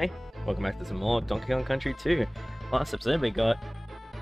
Hey, welcome back to some more Donkey Kong Country 2. Last episode we got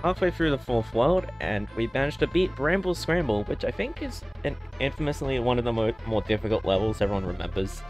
halfway through the fourth world and we managed to beat Bramble Scramble, which I think is an infamously one of the more, more difficult levels everyone remembers,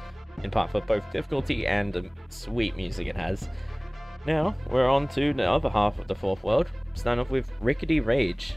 in part for both difficulty and the sweet music it has. Now, we're on to the other half of the fourth world, starting off with Rickety Race.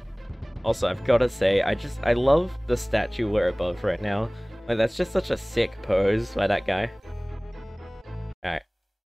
Also, I've gotta say, I just, I love the statue we're above right now. Like, that's just such a sick pose by that guy.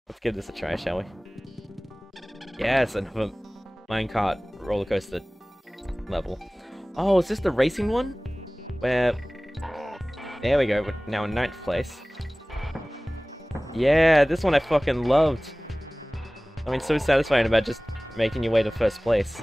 Let's give this a try, shall we? Yes, another minecart roller coaster level. Oh, is this the racing one? Where... There we go, we're now in ninth place. Yeah, this one I fucking loved. I mean, so satisfying about just making your way to first place.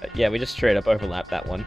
But yeah, we just straight up overlapped that one.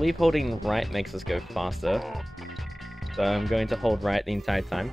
Believe holding right makes us go faster. So I'm going to hold right the entire time.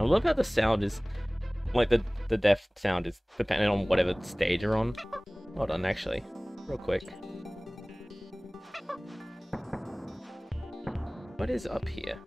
I love how the sound is, like the, the deaf sound is dependent on whatever stage you're on. Hold on, actually, real quick. What is up here?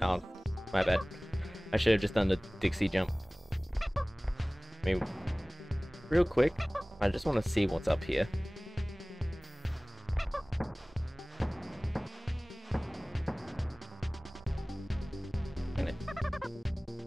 Oh, my bad. I should have just done the Dixie jump. I mean, real quick, I just want to see what's up here.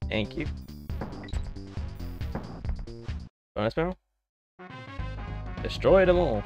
Thank you. Bonus barrel? Destroy them all.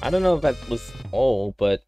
I don't know if that was all, but...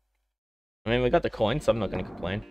I mean, we got the coin, so I'm not gonna complain.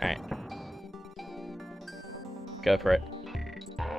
Alright. Go for it.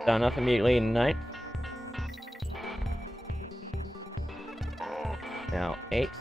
Done up immediately in ninth. Now, eighth.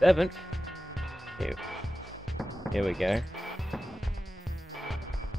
Seventh. Here we go.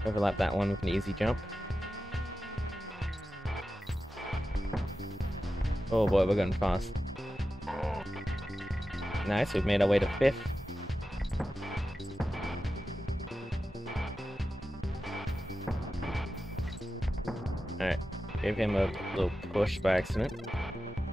Overlap that one with an easy jump. Oh boy, we're going fast. Nice, we've made our way to fifth. Alright, gave him a little push by accident.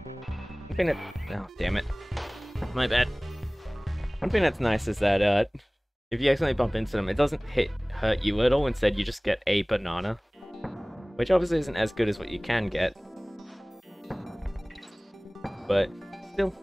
One thing that... Oh, damn it. My bad. One thing that's nice is that, uh, if you accidentally bump into them, it doesn't hit hurt you at all, instead you just get a banana. Which obviously isn't as good as what you can get. But, still,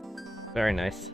very nice.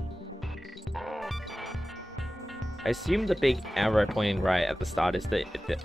I assume the big arrow pointing right at the start is the, the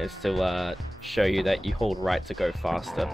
is to uh, show you that you hold right to go faster.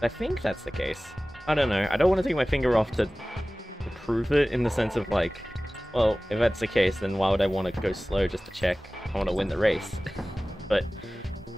I think that's the case. I don't know. I don't want to take my finger off to, to prove it in the sense of like, well, if that's the case, then why would I want to go slow just to check? I want to win the race. but,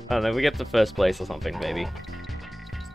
I don't know, we get to first place or something, maybe.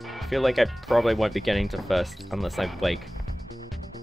I feel like I probably won't be getting to first unless I, like,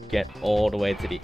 get all the way to the...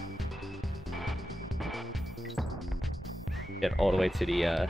Get all the way to the, uh...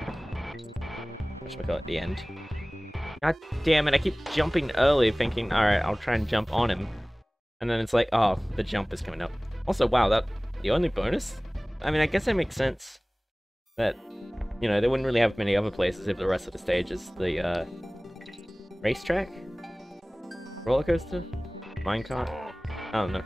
Whatchamacallit, the end. God damn it, I keep jumping early thinking, alright, I'll try and jump on him. And then it's like, oh, the jump is coming up. Also, wow, that the only bonus? I mean, I guess that makes sense. That, you know, they wouldn't really have many other places if the rest of the stage is the, uh, racetrack? Roller coaster? Minecart? I don't know.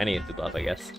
Any of the above, I guess.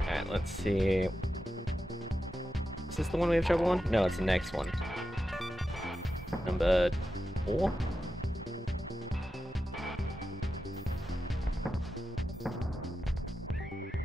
Alright, let's see. Is this the one we have trouble on? No, it's the next one. Number four?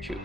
Shoot.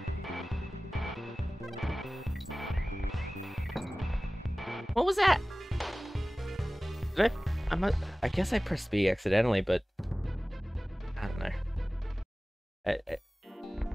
What was that? Did I? I'm a, I guess I pressed B accidentally, but I don't know. I, I,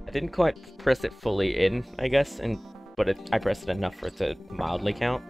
I didn't quite press it fully in, I guess, and but it, I pressed it enough for it to mildly count.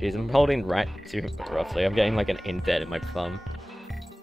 Jeez, I'm holding right too roughly. I'm getting like an indent in my thumb.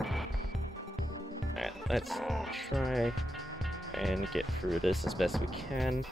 Alright, let's try and get through this as best we can.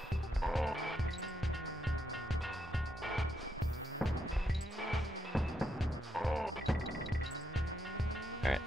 Alright.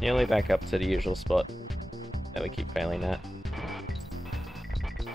Nearly back up to the usual spot that we keep failing at.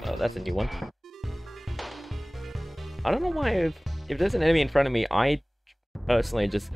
Oh, that's a new one. I don't know why if, if there's an enemy in front of me, I personally just...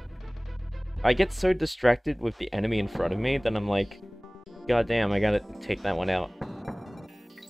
I get so distracted with the enemy in front of me that I'm like, God damn, I gotta take that one out.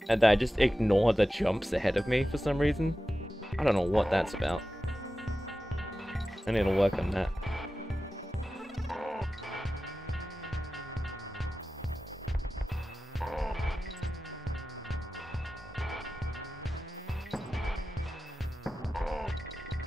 And I just ignore the jumps ahead of me for some reason. I don't know what that's about. I need to work on that.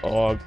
Oh.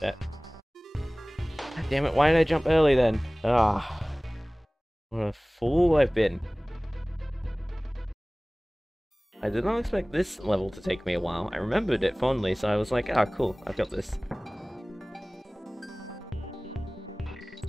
That. Damn it, why did I jump early then? Ah. What a fool I've been. I did not expect this level to take me a while. I remembered it fondly, so I was like, ah, cool, I've got this.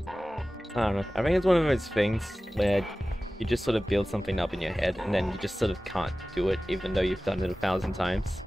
I don't know. I think it's one of those things where you just sort of build something up in your head, and then you just sort of can't do it, even though you've done it a thousand times.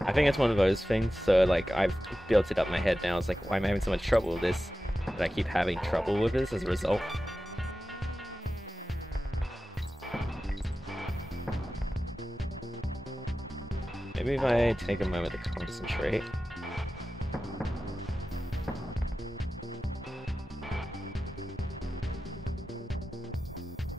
I think it's one of those things, so like, I've built it up in my head now, it's like, why am I having so much trouble with this? And I keep having trouble with this as a result. Maybe if I take a moment to concentrate.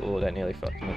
Oh, that nearly fucked me.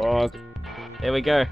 Oh, there we go.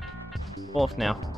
Fourth now.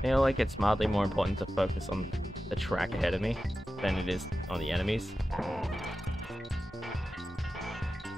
Feel like it's mildly more important to focus on the track ahead of me than it is on the enemies.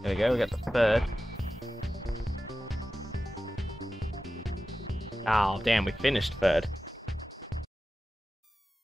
There we go, we got the third. Oh, damn, we finished third.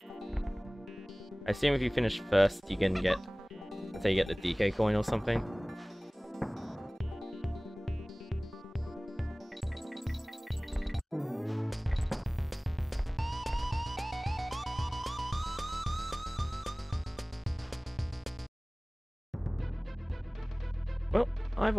I assume if you finish first, you can get, let's say you get the DK coin or something.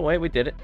Way, we did it.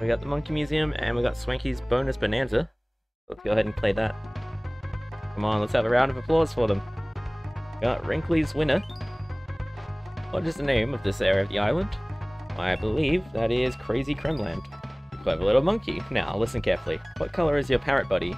We got the Monkey Museum, and we got Swanky's Bonus Bonanza. Let's go ahead and play that. Come on, let's have a round of applause for them. Got Wrinkly's winner. What is the name of this area of the island? I believe that is Krazy Kremland. Clever little monkey. Now, listen carefully. What color is your parrot buddy?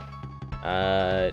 Uh...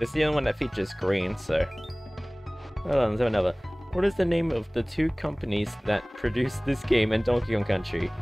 This is the only one that features green, so... Hold on, let's have another. What is the name of the two companies that produced this game and Donkey Kong Country?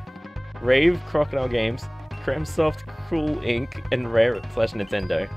Rave Crocodile Games, Kremsoft Cool Inc., and Rare slash Nintendo.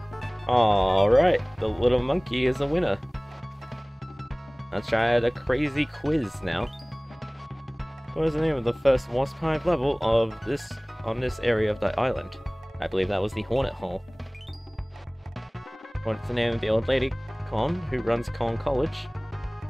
Alright, the little monkey is a winner. Let's try the crazy quiz now. What is the name of the first Wasp Hive level of this on this area of the island? I believe that was the Hornet Hole. What's the name of the old lady Kong who runs Kong College?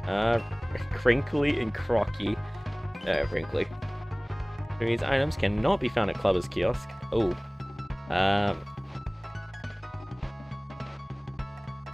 Uh, Crinkly and Crocky. Uh, Wrinkly. These items cannot be found at Klubba's kiosk. Oh. Um.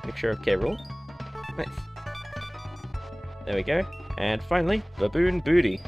Picture of K. Rool. Nice. There we go. And finally, Baboon Booty.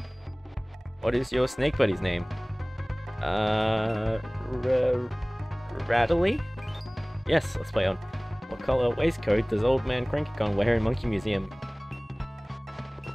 What is your snake buddy's name? Uh. Rattly? Yes, let's play on. What color waistcoat does old man Cranky Kong wear in Monkey Museum?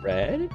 Red?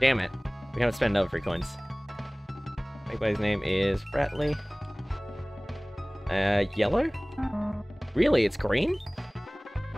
Damn it. We gotta spend another three coins. Everybody's name is Rattly. Uh, yellow? Really? It's green?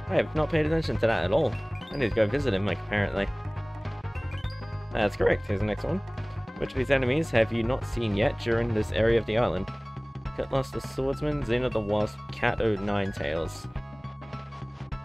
I have not paid attention to that at all. I need to go visit him, like, apparently. That's correct. Here's the next one. Which of these enemies have you not seen yet during this area of the island? Kutlass the Swordsman, Zinger the Wasp, Cat O' Nine Tails.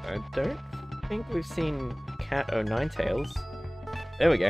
I don't think we've seen Cat O Nine Tails. There we go.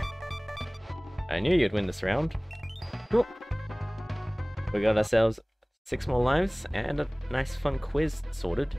I knew you'd win this round. Cool. We got ourselves six more lives and a nice fun quiz sorted.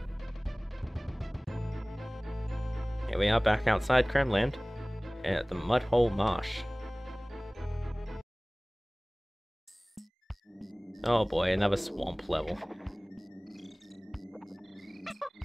Here we are back outside Kremland at the Mudhole Marsh. Oh boy, another swamp level.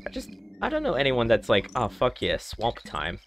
I just, I don't know anyone that's like, oh fuck yeah, swamp time.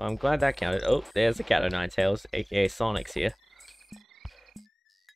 I'm glad that counted. Oh, there's the Cat Nine Tails, aka Sonic's here.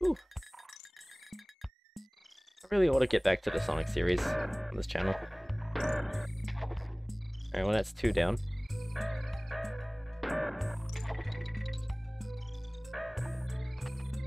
Ooh. I really ought to get back to the Sonic series on this channel. Alright, well that's two down.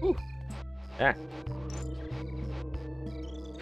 Ooh. Ah.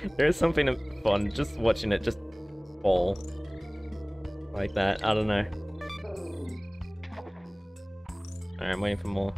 There's something fun just watching it just fall. Like that, I don't know. Alright, I'm waiting for more.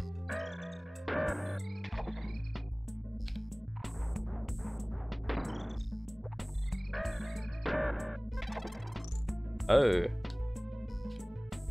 Oh.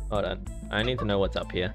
Hold on. I need to know what's up here.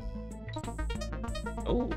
Oh.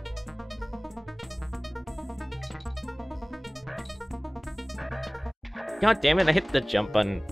God damn it, I hit the jump button.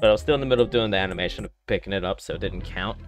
But I was still in the middle of doing the animation of picking it up, so it didn't count.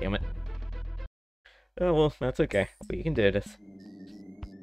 Damn it. Oh well, that's okay. We can do this.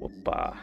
Whoopa.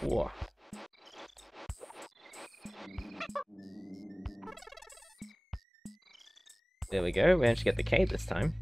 Whoa. There we go, we managed to get the K this time.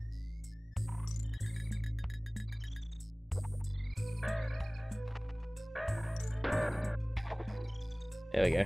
We go.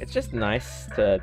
It's just nice to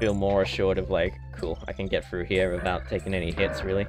feel more assured of like, cool, I can get through here without taking any hits, really.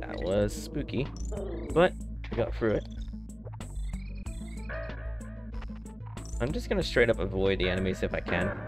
That was spooky, but we got through it. I'm just gonna straight up avoid the enemies if I can.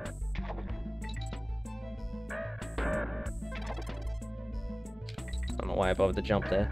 Why I bothered to jump there.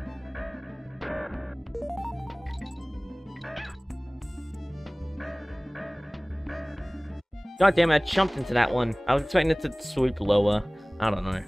God damn it, I jumped into that one. I was expecting it to swoop lower. I don't know.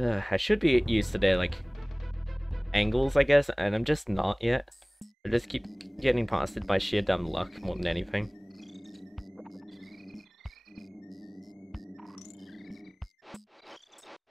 Ugh, I should be used to their, like, angles, I guess, and I'm just not yet. I just keep getting past it by sheer dumb luck more than anything.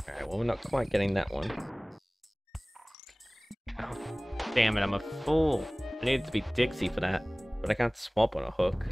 Alright, well we're not quite getting that one. Damn it, I'm a fool. I needed to be Dixie for that, but I can't swap on a hook.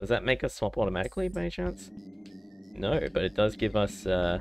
Does that make us swap automatically by any chance? No, but it does give us, uh...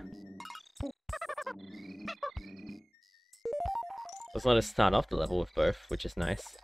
Let's let us start off the level with both, which is nice.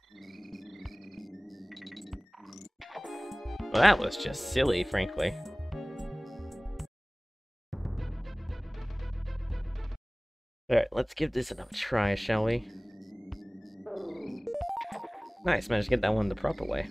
Well, that was just silly, frankly. Let's give this another try, shall we? Nice, managed to get that one the proper way.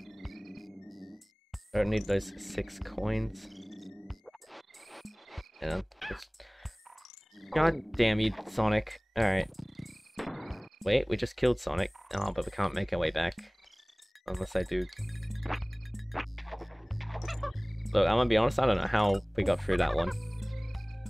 I don't need those six coins. Yeah, God damn you, Sonic. Alright. Wait, we just killed Sonic. Oh, but we can't make our way back. Unless I do... Look, I'm gonna be honest, I don't know how we got through that one.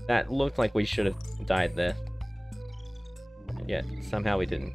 That looked like we should have died there. Yet, somehow we didn't.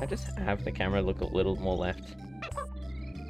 I just have the camera look a little more left.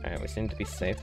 Alright, we seem to be safe.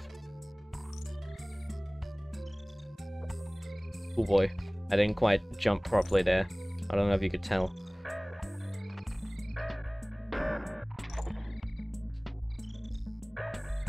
Oh boy, I didn't quite jump properly there. I don't know if you could tell.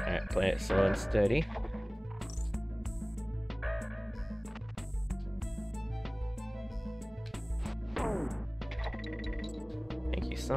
Alright, play it slow and steady.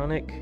Sonic.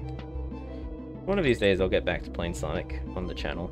One of these days I'll get back to playing Sonic on the channel.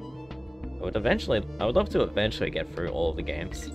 I would eventually, I would love to eventually get through all the games.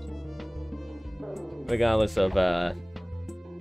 Regardless of, uh,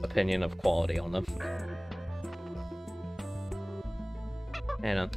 opinion of quality on them. And, uh,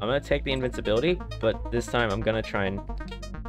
I'm gonna take the invincibility, but this time I'm gonna try and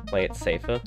play it safer.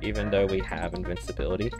Even though we have invincibility.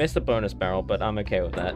Missed the bonus barrel, but I'm okay with that.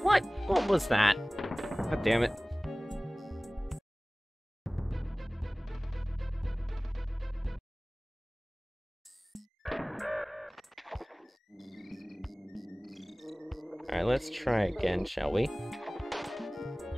What? What was that? God damn it. Let's try again, shall we?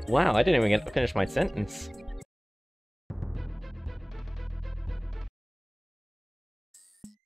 Wow, I didn't even get to finish my sentence.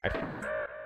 I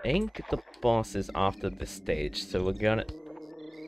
think the boss is after this stage, so we're gonna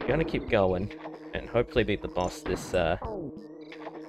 gonna keep going and hopefully beat the boss this uh,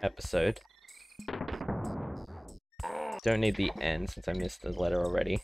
episode. Don't need the end since I missed the letter already.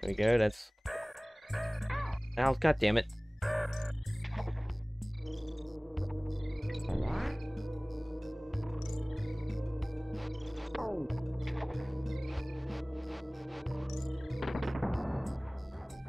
There we go, that's... Ow, god damn it.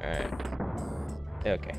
Alright. Okay.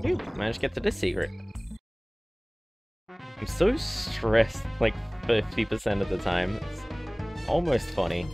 Phew, managed to get to this secret. I'm so stressed, like, 50% of the time. It's almost funny.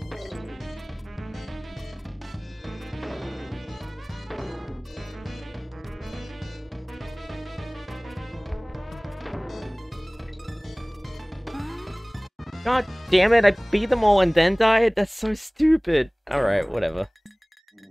God damn it, I beat them all and then died? That's so stupid. Alright, whatever.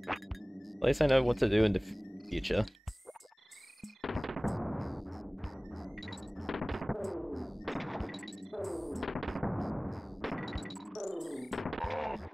At least I know what to do in the future.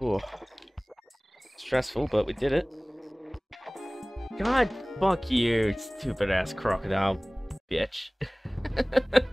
Ooh. Stressful, but we did it. God, fuck you, stupid ass crocodile bitch.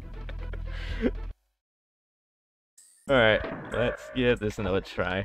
Alright, let's give this another try.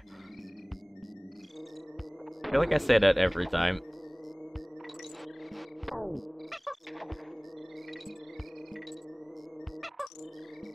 I feel like I say that every time.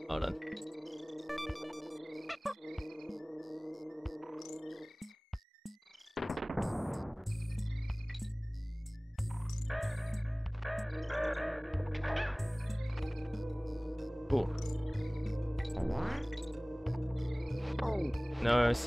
Hold on.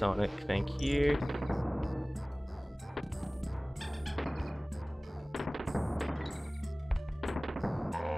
Sonic, thank you.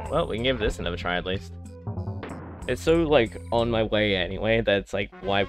Well, we can give this another try at least. It's so, like, on my way anyway, that it's like, why,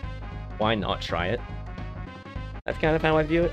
why not try it? That's kind of how I view it.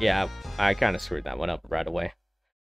Yeah, I kind of screwed that one up right away.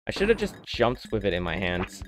I should have just jumped with it in my hands.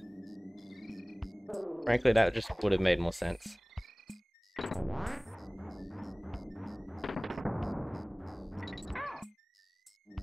Frankly, that just would have made more sense.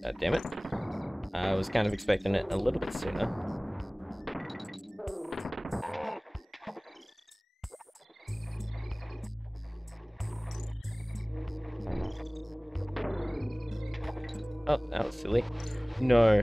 God damn it. I was kind of expecting it a little bit sooner. Oh, that was silly. No.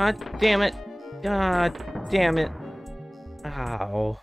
God damn it. God damn it. Ow.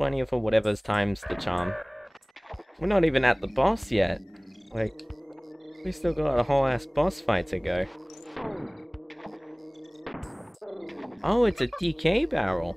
20th or whatever's times the charm. We're not even at the boss yet. Like, we still got a whole ass boss fight to go. Oh, it's a DK barrel.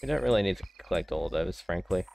We don't really need to collect all of those, frankly.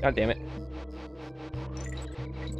God damn it.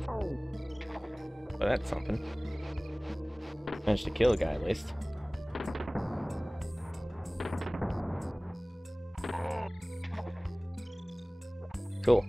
Oh. Well, that's something. Managed to kill a guy at least. Cool.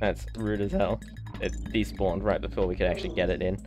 That's rude as hell. It despawned right before we could actually get it in.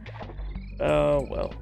Oh, well.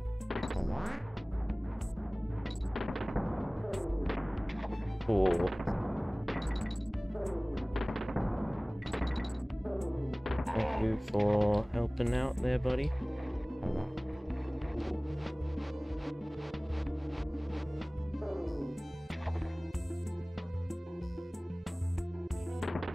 Thank you for helping out there, buddy.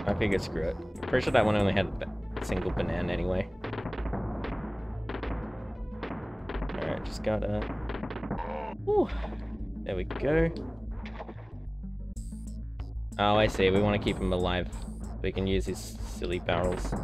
I figured screw it. Pretty sure that one only had a single banana anyway. Alright, just gotta... Whew. There we go. Oh, I see. We want to keep him alive. We can use his silly barrels.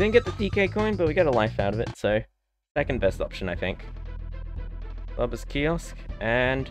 Didn't get the DK coin, but we got a life out of it, so second best option, I think. Klubba's Kiosk, and...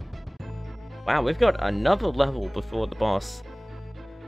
Wow, we've got another level before the boss.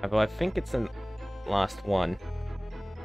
Although I think it's the last one.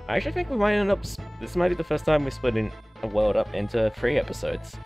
I actually think we might end up... This might be the first time we split in a world up into three episodes.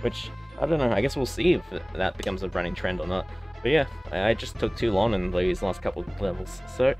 Which, I don't know, I guess we'll see if that becomes a running trend or not. But yeah, I just took too long in these last couple of levels, so...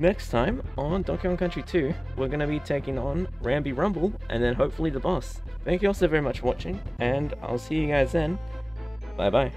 Next time on Donkey Kong Country 2, we're going to be taking on Rambi Rumble, and then hopefully the boss. Thank you all so very much for watching, and I'll see you guys then. Bye bye.